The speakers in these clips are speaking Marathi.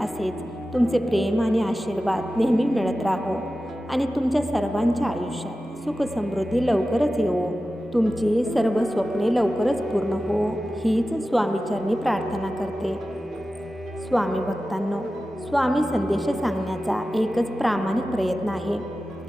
असेच तुमचे प्रेम आणि आशीर्वाद नेहमी मिळत राहो आणि तुमच्या सर्वांच्या आयुष्यात सुख समृद्धी लवकरच येवो. तुमची सर्व स्वप्ने लवकरच पूर्ण हो हीच स्वामीचरणी प्रार्थना करते. स्वामी भक्तांनो स्वामी संदेश सांगण्याचा एकच प्रामाणिक प्रयत्न आहे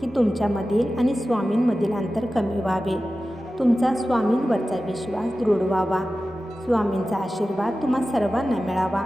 की तुमच्यामधील आणि स्वामींमधील अंतर कमी व्हावे. तुमचा स्वामींवरचा विश्वास दृढ व्हावा. स्वामींचा आशीर्वाद तुम्हा सर्वांना मिळावा.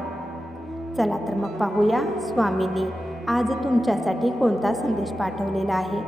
चला तर मग पाहूया स्वामींनी आज तुमच्यासाठी कोणता संदेश पाठवलेला आहे.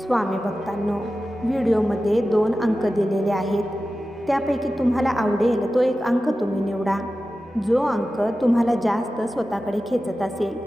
स्वामी भक्तांनो व्हिडिओमध्ये दोन अंक दिलेले आहेत. त्यापैकी तुम्हाला आवडेल तो एक अंक तुम्ही निवडा. जो अंक तुम्हाला जास्त स्वतःकडे खेचत असेल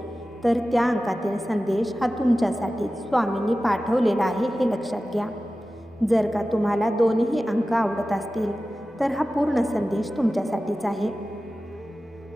तर त्या अंकातील संदेश हा तुमच्यासाठी स्वामींनी पाठवलेला आहे हे लक्षात घ्या. जर का तुम्हाला दोन्ही अंक आवडत असतील तर हा पूर्ण संदेश तुमच्यासाठीच आहे.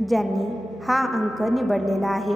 ज्यांनी हा अंक निवडलेला आहे.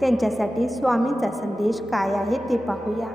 त्यांच्यासाठी स्वामींचा संदेश काय आहे ते पाहूया.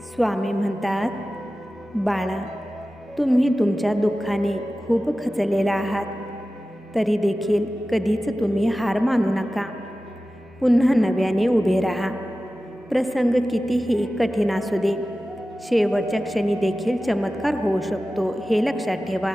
स्वामी म्हणतात बाळा तुम्ही तुमच्या दुःखाने खूप खचलेला आहात. तरी देखील कधीच तुम्ही हार मानू नका. पुन्हा नव्याने उभे राहा. प्रसंग कितीही कठीण असू दे शेवटच्या क्षणी देखील चमत्कार होऊ शकतो हे लक्षात ठेवा.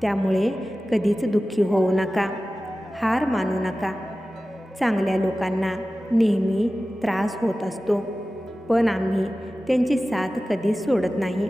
त्यामुळे कधीच दुःखी होऊ नका. हार मानू नका. चांगल्या लोकांना नेहमी त्रास होत असतो. पण आम्ही त्यांची साथ कधीच सोडत नाही.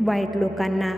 वाईट लोकांना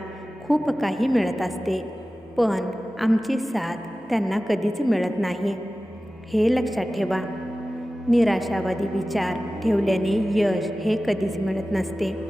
खूप काही मिळत असते. पण आमची साथ त्यांना कधीच मिळत नाही. हे लक्षात ठेवा. निराशावादी विचार ठेवल्याने यश हे कधीच मिळत नसते.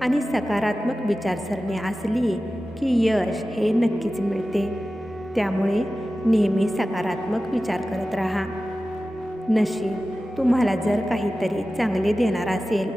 आणि सकारात्मक विचारसरणी असली की यश हे नक्कीच मिळते. त्यामुळे नेहमी सकारात्मक विचार करत राहा. नशीब तुम्हाला जर काहीतरी चांगले देणार असेल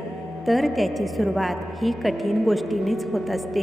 तर त्याची सुरुवात ही कठीण गोष्टीनेच होत असते.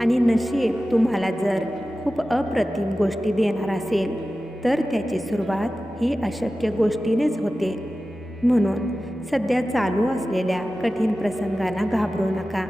आणि नशीब तुम्हाला जर खूप अप्रतिम गोष्टी देणार असेल तर त्याची सुरुवात ही अशक्य गोष्टीनेच होते. म्हणून सध्या चालू असलेल्या कठीण प्रसंगांना घाबरू नका.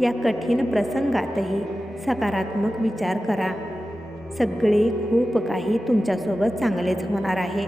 या कठीण प्रसंगातही सकारात्मक विचार करा. सगळे खूप काही तुमच्यासोबत चांगलेच होणार आहे.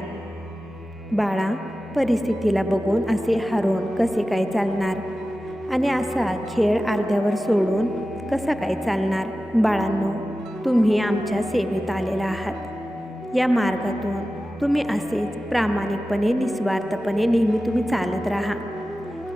बाळा परिस्थितीला बघून असे हरवून कसे काय चालणार? आणि असा खेळ अर्ध्यावर सोडून कसा काय चालणार? बाळांनो तुम्ही आमच्या सेवेत आलेला आहात. या मार्गातून तुम्ही असेच प्रामाणिकपणे निस्वार्थपणे नेहमी तुम्ही चालत राहा.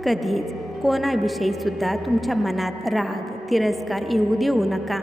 कधीच कोणाविषयीसुद्धा तुमच्या मनात राग तिरस्कार येऊ देऊ नका.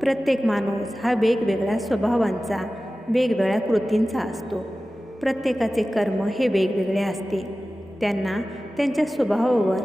प्रत्येक माणूस हा वेगवेगळ्या स्वभावांचा वेगवेगळ्या कृतींचा असतो. प्रत्येकाचे कर्म हे वेगवेगळे असते. त्यांना त्यांच्या स्वभावावर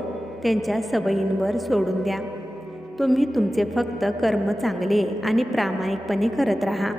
त्यांच्या सवयींवर सोडून द्या. तुम्ही तुमचे फक्त कर्म चांगले आणि प्रामाणिकपणे करत राहा.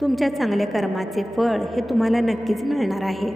तुमच्या चांगल्या कर्माचे फळ हे तुम्हाला नक्कीच मिळणार आहे.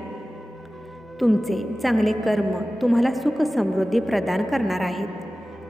तुमचे चांगले कर्म तुम्हाला सुख समृद्धी प्रदान करणार आहेत.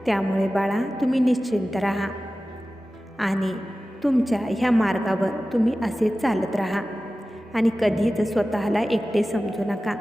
त्यामुळे बाळा तुम्ही निश्चिंत राहा. आणि तुमच्या ह्या मार्गावर तुम्ही असे चालत राहा. आणि कधीच स्वतःला एकटे समजू नका.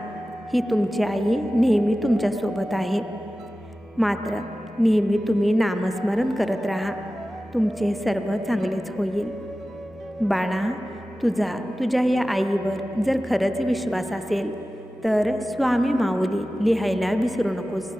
ही तुमची आई नेहमी तुमच्यासोबत आहे. मात्र नेहमी तुम्ही नामस्मरण करत राहा. तुमचे सर्व चांगलेच होईल. बाळा तुझा तुझ्या या आईवर जर खरंच विश्वास असेल तर स्वामी माऊली लिहायला विसरू नकोस.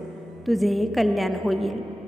तुझे कल्याण होईल.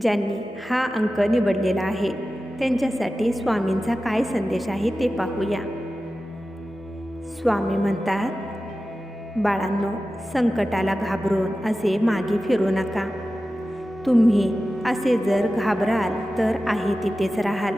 ज्यांनी हा अंक निवडलेला आहे त्यांच्यासाठी स्वामींचा काय संदेश आहे ते पाहूया. स्वामी म्हणतात बाळांनो संकटाला घाबरून असे मागे फिरू नका. तुम्ही असे जर घाबराल तर आहे तिथेच राहाल.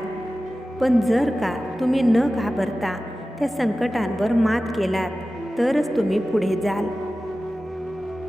पण जर का तुम्ही न घाबरता त्या संकटांवर मात केलात तरच तुम्ही पुढे जाल.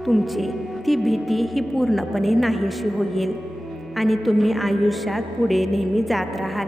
तुमची ती भीती ही पूर्णपणे नाहीशी होईल. आणि तुम्ही आयुष्यात पुढे नेहमी जात राहाल.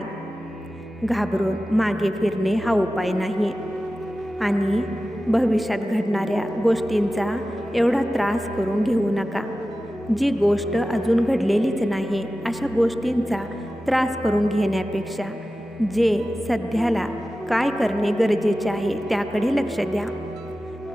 घाबरून मागे फिरणे हा उपाय नाही. आणि भविष्यात घडणाऱ्या गोष्टींचा एवढा त्रास करून घेऊ नका. जी गोष्ट अजून घडलेलीच नाही अशा गोष्टींचा त्रास करून घेण्यापेक्षा जे सध्याला काय करणे गरजेचे आहे त्याकडे लक्ष द्या.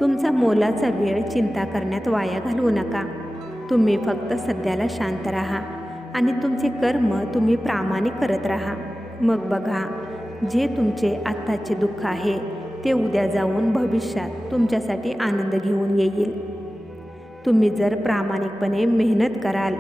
तुमचा मोलाचा वेळ चिंता करण्यात वाया घालवू नका. तुम्ही फक्त सध्याला शांत राहा. आणि तुमचे कर्म तुम्ही प्रामाणिक करत राहा. मग बघा जे तुमचे आत्ताचे दुःख आहे ते उद्या जाऊन भविष्यात तुमच्यासाठी आनंद घेऊन येईल. तुम्ही जर प्रामाणिकपणे मेहनत कराल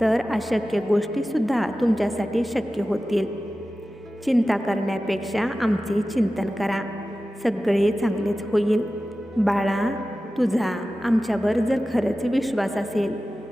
तर अशक्य गोष्टीसुद्धा तुमच्यासाठी शक्य होतील. चिंता करण्यापेक्षा आमचे चिंतन करा. सगळे चांगलेच होईल. बाळा तुझा आमच्यावर जर खरंच विश्वास असेल